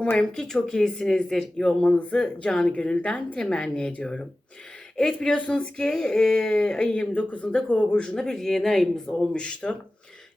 Umarım ki çok iyisinizdir. İyi olmanızı canı gönülden temenni ediyorum. Evet biliyorsunuz ki e, ayın 29'unda Kova Burcu'nda bir yeni ayımız olmuştu.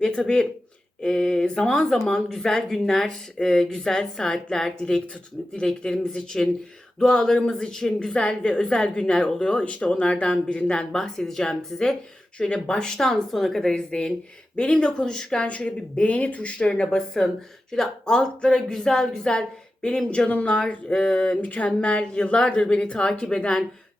Ve tabii e, zaman zaman güzel günler, e, güzel saatler, dilek tut, dileklerimiz için, dualarımız için güzel ve özel günler oluyor. İşte onlardan birinden bahsedeceğim size. Şöyle baştan sona kadar izleyin. Benimle konuşurken şöyle bir beğeni tuşlarına basın. Şöyle altlara güzel güzel benim canımlar e, mükemmel yıllardır beni takip eden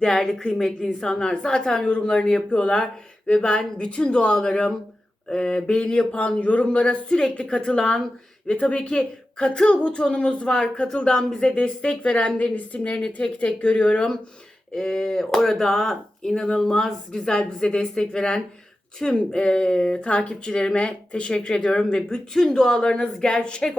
değerli kıymetli insanlar zaten yorumlarını yapıyorlar ve ben bütün dualarım e, beğeni yapan yorumlara sürekli katılan ve tabii ki katıl butonumuz var katıldan bize destek verenlerin isimlerini tek tek görüyorum. E, orada inanılmaz güzel bize destek veren tüm e, takipçilerime teşekkür ediyorum ve bütün dualarınız gerçek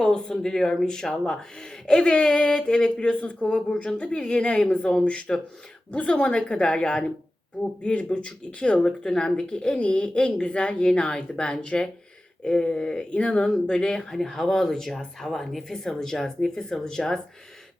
olsun diliyorum inşallah. Evet, evet biliyorsunuz Kova burcunda bir yeni ayımız olmuştu. Bu zamana kadar yani bu bir buçuk iki yıllık dönemdeki en iyi, en güzel yeni aydı bence. Ee, inanın böyle hani hava alacağız, hava nefes alacağız, nefes alacağız.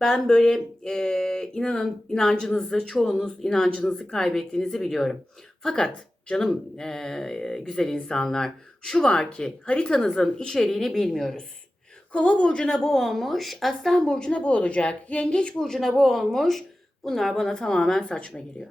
Ben böyle e, inanın inancınızı, çoğunuz inancınızı kaybettiğinizi biliyorum. Fakat canım e, güzel insanlar şu var ki haritanızın içeriğini bilmiyoruz. Kova burcuna bu olmuş, Aslan burcuna bu olacak, Yengeç burcuna bu olmuş. Bunlar bana tamamen saçma geliyor.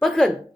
Bakın,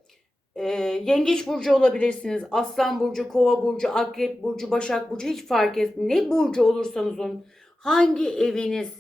e, Yengeç burcu olabilirsiniz, Aslan burcu, Kova burcu, Akrep burcu, Başak burcu hiç fark etmez. Ne burcu olursanız olun, hangi eviniz,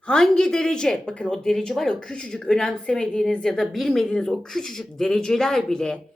hangi derece, bakın o derece var ya o küçücük önemsemediğiniz ya da bilmediğiniz o küçücük dereceler bile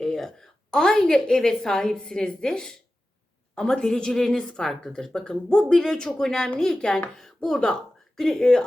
e, aynı eve sahipsinizdir. Ama dereceleriniz farklıdır. Bakın bu bile çok önemliyken burada e, e,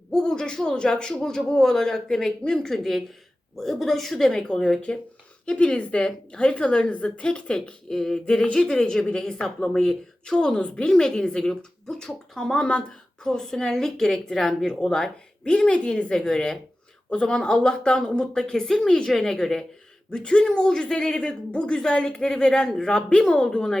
bu burcu şu olacak, şu burcu bu olacak demek mümkün değil. Bu bu da şu demek oluyor ki hepiniz de haritalarınızı tek tek e, derece derece bile hesaplamayı çoğunuz bilmediğinize göre bu çok tamamen profesyonellik gerektiren bir olay. Bilmediğinize göre o zaman Allah'tan umut da kesilmeyeceğine göre bütün mucizeleri ve bu güzellikleri veren Rabbim olduğuna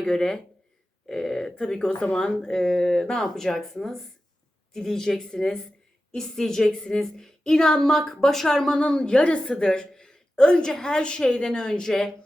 göre e, tabii ki o zaman e, ne yapacaksınız? Dileyeceksiniz, isteyeceksiniz. İnanmak başarmanın yarısıdır. Önce her şeyden önce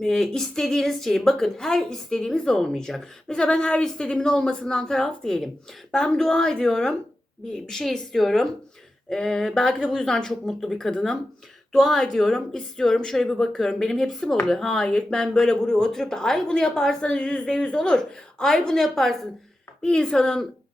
e, istediğiniz şeyi bakın her istediğimiz olmayacak. Mesela ben her istediğimin olmasından taraf değilim. Ben dua ediyorum, bir, bir şey istiyorum. E, belki de bu yüzden çok mutlu bir kadınım. Dua ediyorum, istiyorum, şöyle bir bakıyorum. Benim hepsi mi oluyor? Hayır. Ben böyle buraya oturup da ay bunu yaparsanız yüzde yüz olur. Ay bunu yaparsın. Bir insanın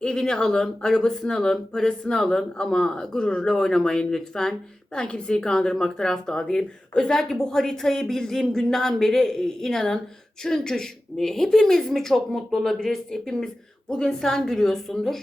evini alın, arabasını alın, parasını alın ama gururla oynamayın lütfen. Ben kimseyi kandırmak taraftar değilim. Özellikle bu haritayı bildiğim günden beri e, inanın. Çünkü e, hepimiz mi çok mutlu olabiliriz? Hepimiz. Bugün sen gülüyorsundur.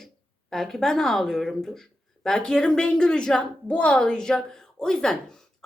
Belki ben ağlıyorumdur. Belki yarın ben güleceğim. Bu ağlayacak. O yüzden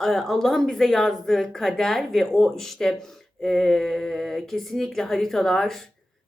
e, Allah'ın bize yazdığı kader ve o işte e, kesinlikle haritalar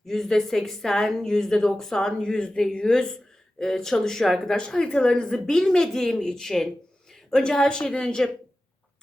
yüzde seksen, yüzde doksan, yüzde yüz e, çalışıyor arkadaş. Haritalarınızı bilmediğim için önce her şeyden önce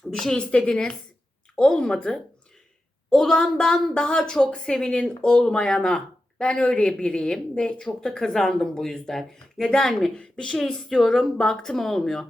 bir şey istediniz. Olmadı. Olandan daha çok sevinin olmayana. Ben öyle biriyim ve çok da kazandım bu yüzden. Neden mi? Bir şey istiyorum, baktım olmuyor.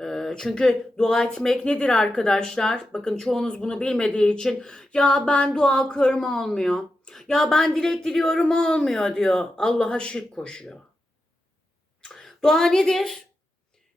Ee, Çünkü dua etmek nedir arkadaşlar? Bakın çoğunuz bunu bilmediği için ya ben dua okuyorum olmuyor. Ya ben dilek diliyorum olmuyor diyor. Allah'a şirk koşuyor. Dua nedir?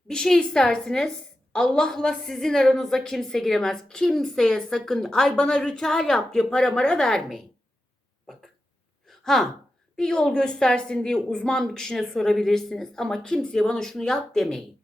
Bir şey istersiniz. Allah'la sizin aranıza kimse giremez. Kimseye sakın ay bana ritüel yap diye para mara vermeyin. Bak. Ha bir yol göstersin diye uzman bir kişine sorabilirsiniz. Ama kimseye bana şunu yap demeyin.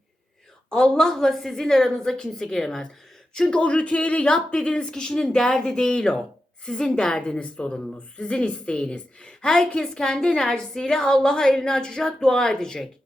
Allah'la sizin aranıza kimse giremez. Çünkü o ritüeli yap dediğiniz kişinin derdi değil o. Sizin derdiniz, sorununuz, sizin isteğiniz. Herkes kendi enerjisiyle Allah'a elini açacak, dua edecek.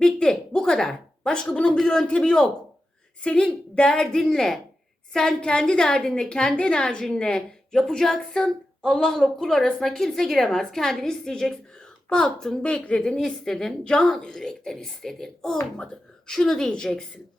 Bitti. Bu kadar. Başka bunun bir yöntemi yok. Senin derdinle, sen kendi derdinle, kendi enerjinle yapacaksın. Allah'la kul arasına kimse giremez. Kendini isteyeceksin. Baktın, bekledin, istedin. Can yürekten istedin. Olmadı. Şunu diyeceksin.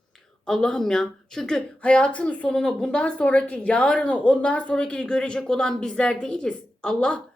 Allah'ım ya. Çünkü hayatın sonunu, bundan sonraki yarını, ondan sonrakini görecek olan bizler değiliz. Allah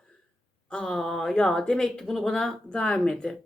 Aa ya demek ki bunu bana vermedi.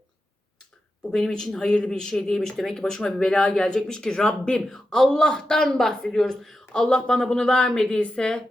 Bu benim için hayırlı bir şey değilmiş. Demek ki başıma bir bela gelecekmiş ki Rabbim Allah'tan bahsediyoruz. Allah bana bunu vermediyse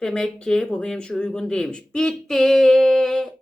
demek ki bu benim için uygun değilmiş. Bitti.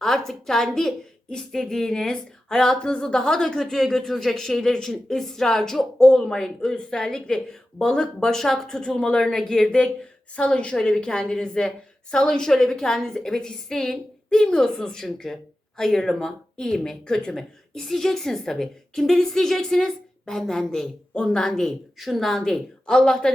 Artık kendi istediğiniz hayatınızı daha da kötüye götürecek şeyler için ısrarcı olmayın. Özellikle balık başak tutulmalarına girdik. Salın şöyle bir kendinize. Salın şöyle bir kendinize. Evet isteyin. Bilmiyorsunuz çünkü. Hayırlı mı, iyi mi, kötü mü? İsteyeceksiniz tabii. Kimden isteyeceksiniz? Benden değil, ondan değil, şundan değil. Allah'tan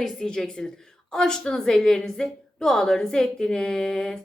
isteyeceksiniz. Açtınız ellerinizi, dualarınızı ettiniz.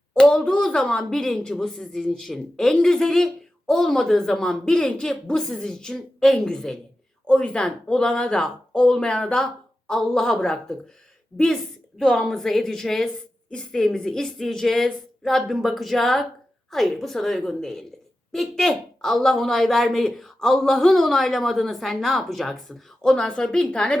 Olduğu zaman bilin ki bu sizin için en güzeli, olmadığı zaman bilin ki bu sizin için en güzeli. O yüzden olana da olmayana da Allah'a bıraktık. Biz duamızı edeceğiz, isteğimizi isteyeceğiz. Rabbim bakacak. Hayır bu sana uygun değil dedi. Bitti. Allah onay vermeli. Allah'ın onaylamadığını sen ne yapacaksın? Ondan sonra bin tane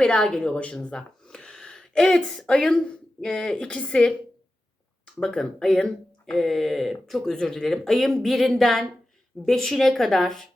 bela geliyor başınıza. Evet ayın e, ikisi bakın ayın e, çok özür dilerim. Ayın birinden beşine kadar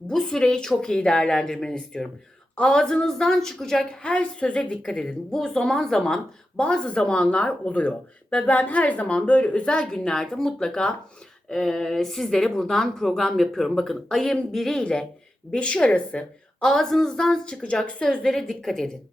bu süreyi çok iyi değerlendirmeni istiyorum. Ağzınızdan çıkacak her söze dikkat edin. Bu zaman zaman bazı zamanlar oluyor. Ve ben her zaman böyle özel günlerde mutlaka e, sizlere buradan program yapıyorum. Bakın ayın 1 ile 5'i arası ağzınızdan çıkacak sözlere dikkat edin.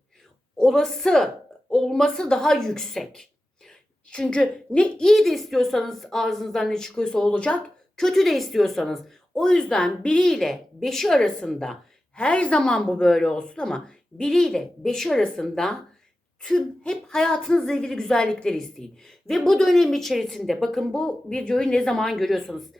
Olası olması daha yüksek. Çünkü ne iyi de istiyorsanız ağzınızdan ne çıkıyorsa olacak, kötü de istiyorsanız. O yüzden 1 ile 5'i arasında her zaman bu böyle olsun ama 1 ile 5 arasında tüm hep hayatınızla ilgili güzellikleri isteyin. Ve bu dönem içerisinde bakın bu videoyu ne zaman görüyorsunuz?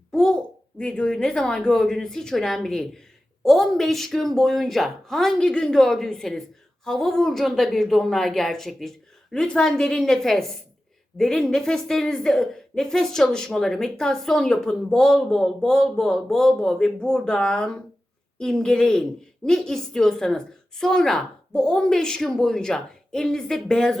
Bu videoyu ne zaman gördüğünüz hiç önemli değil. 15 gün boyunca hangi gün gördüyseniz hava burcunda bir dolunay gerçekleşti. Lütfen derin nefes, derin nefeslerinizde nefes çalışmaları, meditasyon yapın bol bol, bol bol, bol bol ve buradan imgeleyin. Ne istiyorsanız. Sonra bu 15 gün boyunca elinizde beyaz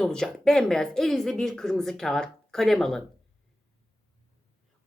olacak. Bembeyaz. Elinizde bir kırmızı kağıt, kalem alın.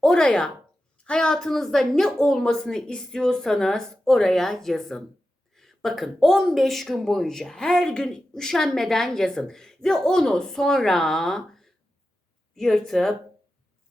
Oraya hayatınızda ne olmasını istiyorsanız oraya yazın. Bakın 15 gün boyunca her gün üşenmeden yazın. Ve onu sonra yırtıp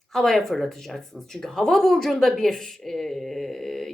havaya fırlatacaksınız. Çünkü hava burcunda bir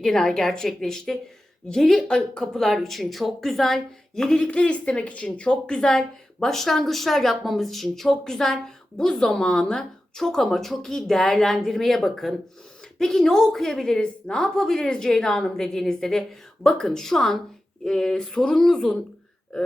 e, ay gerçekleşti. Yeni kapılar için çok güzel, yenilikler istemek için çok güzel, başlangıçlar yapmamız için çok güzel. Bu zamanı çok ama çok iyi değerlendirmeye bakın. Peki ne okuyabiliriz, ne yapabiliriz Ceyda Hanım dediğinizde de bakın şu an e, sorununuzun e,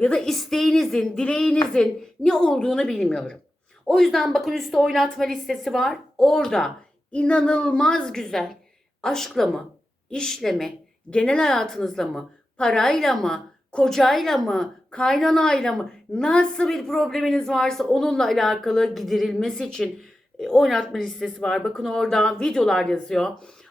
ya da isteğinizin, dileğinizin ne olduğunu bilmiyorum. O yüzden bakın üstte oynatma listesi var. Orada inanılmaz güzel aşkla mı, işle mi, genel hayatınızla mı, parayla mı, kocayla mı, kaynanayla mı, nasıl bir probleminiz varsa onunla alakalı giderilmesi için e, oynatma listesi var. Bakın orada videolar yazıyor.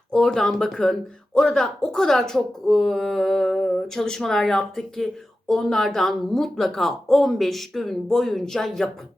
Oradan bakın. Orada o kadar çok e, çalışmalar yaptık ki onlardan mutlaka 15 gün boyunca yapın.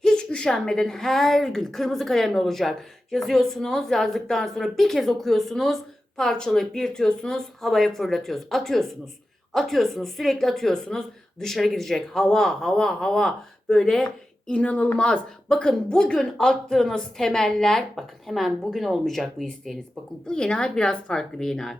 Hiç üşenmeden her gün kırmızı kalemle olacak. Yazıyorsunuz, yazdıktan sonra bir kez okuyorsunuz, parçalayıp yırtıyorsunuz, havaya fırlatıyorsunuz, atıyorsunuz. Atıyorsunuz, sürekli atıyorsunuz. Dışarı gidecek hava, hava, hava. Böyle inanılmaz. Bakın bugün attığınız temeller, bakın hemen bugün olmayacak bu isteğiniz. Bakın bu yeni ay biraz farklı bir yeni ay.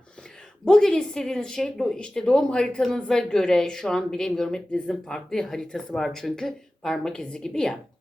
Bugün istediğiniz şey işte doğum haritanıza göre şu an bilemiyorum hepinizin farklı haritası var çünkü parmak izi gibi ya.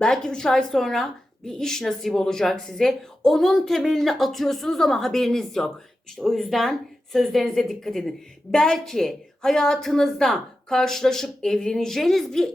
Belki 3 ay sonra bir iş nasip olacak size. Onun temelini atıyorsunuz ama haberiniz yok. İşte o yüzden sözlerinize dikkat edin. Belki hayatınızda karşılaşıp evleneceğiniz bir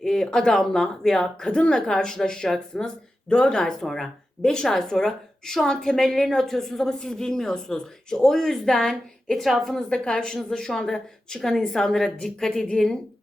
e, adamla veya kadınla karşılaşacaksınız. 4 ay sonra, 5 ay sonra şu an temellerini atıyorsunuz ama siz bilmiyorsunuz. İşte o yüzden etrafınızda karşınızda şu anda çıkan insanlara dikkat edin.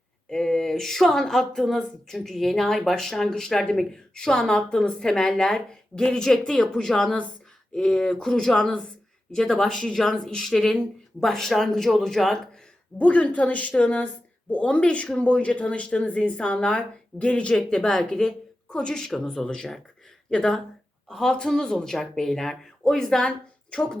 Ee, şu an attığınız çünkü yeni ay başlangıçlar demek şu an attığınız temeller gelecekte yapacağınız e, kuracağınız ya da başlayacağınız işlerin başlangıcı olacak. Bugün tanıştığınız bu 15 gün boyunca tanıştığınız insanlar gelecekte belki de kocuşkanız olacak. Ya da hatununuz olacak beyler. O yüzden çok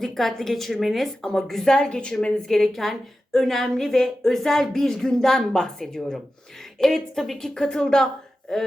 dikkatli geçirmeniz ama güzel geçirmeniz gereken önemli ve özel bir günden bahsediyorum. Evet tabii ki katılda e,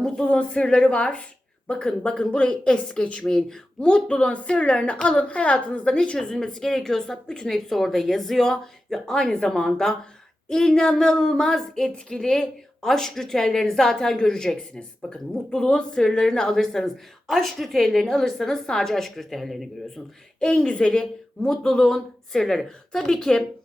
mutluluğun sırları var. Bakın bakın burayı es geçmeyin. Mutluluğun sırlarını alın. Hayatınızda ne çözülmesi gerekiyorsa bütün hepsi orada yazıyor. Ve aynı zamanda inanılmaz etkili aşk ritüellerini zaten göreceksiniz. Bakın mutluluğun sırlarını alırsanız, aşk ritüellerini alırsanız sadece aşk ritüellerini görüyorsunuz. En güzeli mutluluğun sırları. Tabii ki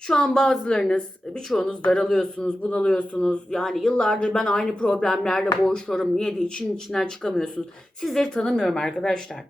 şu an bazılarınız, birçoğunuz daralıyorsunuz, bunalıyorsunuz. Yani yıllardır ben aynı problemlerle boğuşuyorum. Niye de için içinden çıkamıyorsunuz. Sizleri tanımıyorum arkadaşlar.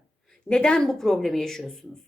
Neden bu problemi yaşıyorsunuz?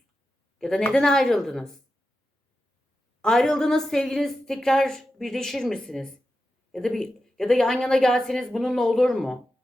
Ya da neden ayrıldınız? Ayrıldığınız sevgiliniz tekrar birleşir misiniz? Ya da bir ya da yan yana gelseniz bununla olur mu?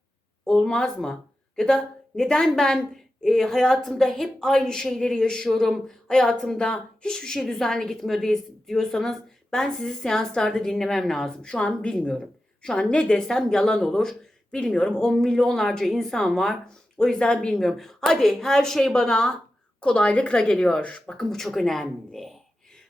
Olmaz mı? Ya da neden ben e, hayatımda hep aynı şeyleri yaşıyorum? Hayatımda hiçbir şey düzenli gitmiyor diye, diyorsanız ben sizi seanslarda dinlemem lazım. Şu an bilmiyorum. Şu an ne desem yalan olur. Bilmiyorum. On milyonlarca insan var. O yüzden bilmiyorum. Hadi her şey bana kolaylıkla geliyor. Bakın bu çok önemli.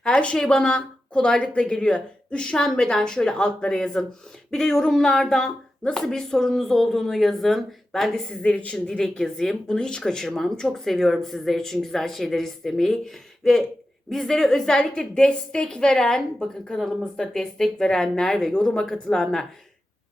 Her şey bana kolaylıkla geliyor. Üşenmeden şöyle altlara yazın. Bir de yorumlarda nasıl bir sorunuz olduğunu yazın. Ben de sizler için dilek yazayım. Bunu hiç kaçırmam. Çok seviyorum sizler için güzel şeyler istemeyi. Ve bizlere özellikle destek veren, bakın kanalımızda destek verenler ve yoruma katılanlar.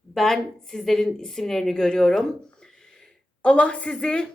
Ben sizlerin isimlerini görüyorum. Allah sizi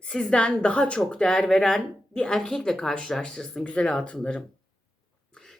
sizden daha çok değer veren bir erkekle karşılaştırsın güzel hatunlarım.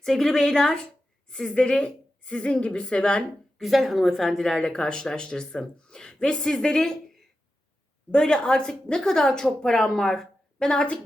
Sevgili beyler, sizleri sizin gibi seven güzel hanımefendilerle karşılaştırsın. Ve sizleri böyle artık ne kadar çok param var, ben artık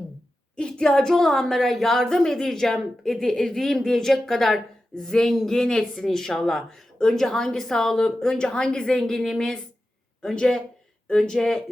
ihtiyacı olanlara yardım edeceğim, ede- edeyim diyecek kadar zengin etsin inşallah. Önce hangi sağlığım, önce hangi zenginliğimiz, önce önce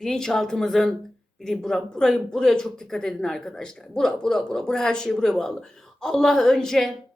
bilinçaltımızın bir bura, burayı buraya çok dikkat edin arkadaşlar. Bura bura bura bura her şey buraya bağlı. Allah önce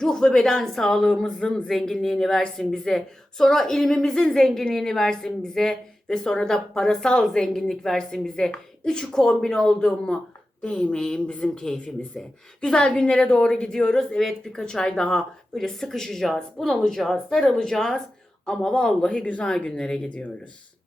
ruh ve beden sağlığımızın zenginliğini versin bize. Sonra ilmimizin zenginliğini versin bize ve sonra da parasal zenginlik versin bize. Üçü kombin oldu mu değmeyin bizim keyfimize. Güzel günlere doğru gidiyoruz. Evet birkaç ay daha böyle sıkışacağız, bunalacağız, daralacağız. Ama vallahi güzel günlere gidiyoruz.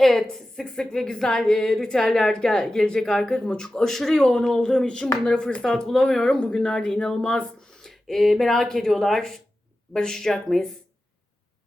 Evet, sık sık ve güzel e, ritüeller gel- gelecek arkadaşım. Çok aşırı yoğun olduğum için bunlara fırsat bulamıyorum. Bugünlerde inanılmaz e, merak ediyorlar. Barışacak mıyız?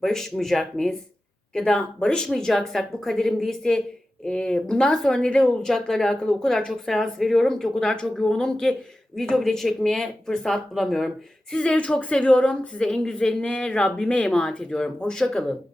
Barışmayacak mıyız? Ya da barışmayacaksak bu kaderim değilse e, bundan sonra neler olacakla alakalı o kadar çok seans veriyorum ki o kadar çok yoğunum ki video bile çekmeye fırsat bulamıyorum. Sizleri çok seviyorum. Size en güzelini Rabbime emanet ediyorum. Hoşça kalın.